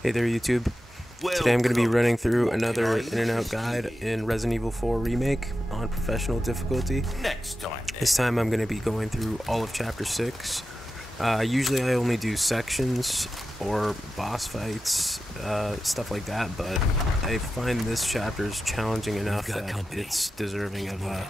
Hey there YouTube. Today I'm going to be running through another in and out guide in Resident Evil 4 Remake on professional difficulty. Next time. This time I'm going to be going through all of chapter 6. Uh, usually I only do sections or boss fights, uh, stuff like that, but I find this chapter is challenging enough that company. it's deserving of an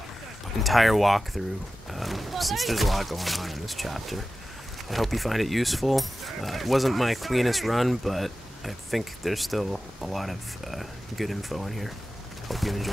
entire walkthrough um, since there's a lot going on in this chapter. I hope you find it useful. Uh, it wasn't my cleanest run, but I think there's still a lot of uh, good info in here. Hope you enjoy.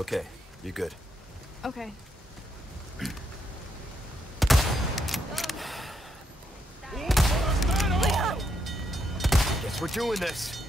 Okay, you're good. Okay. Guess we're doing this.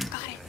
Got it.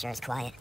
Sure is quiet.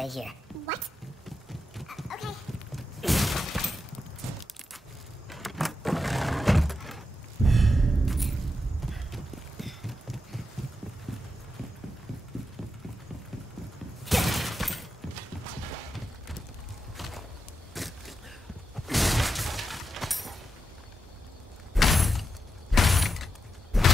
Stay here.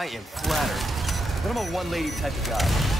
I am flattered, but I'm a one-lady type of guy.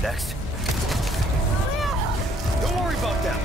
Next. Don't worry about them.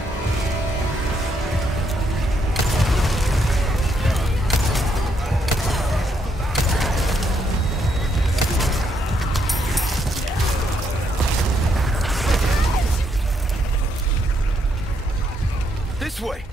This way.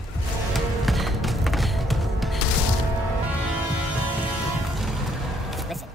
Listen,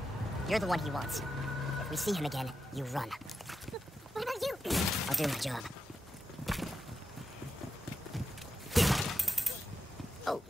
you're the one he wants. If we see him again, you run. I'll do my job. Oh.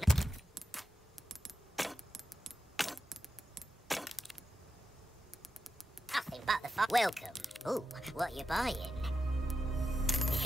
Nothing but the Welcome. Ooh, what you buying?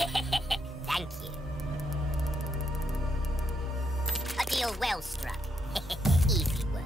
Thank you. A deal well struck. Easy work.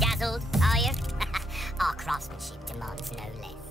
Dazzled, are you? Our craftsmanship demands no less.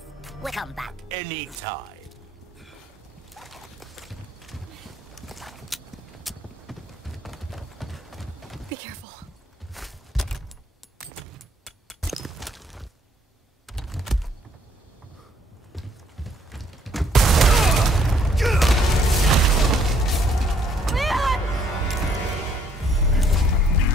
Come back. Anytime.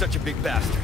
Such a big bastard.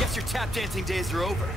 Guess your tap dancing days are over.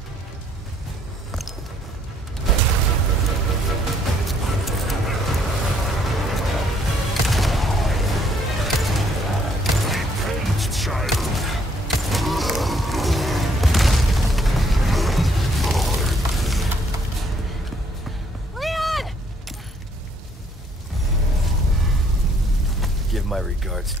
Give my regards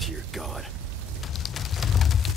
to your god.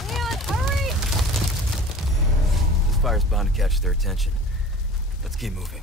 Leon, hurry! This fire's bound to catch their attention. Let's keep moving.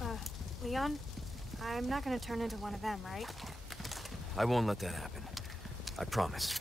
Uh, Leon, I'm not gonna turn into one of them, right? I won't let that happen. I promise.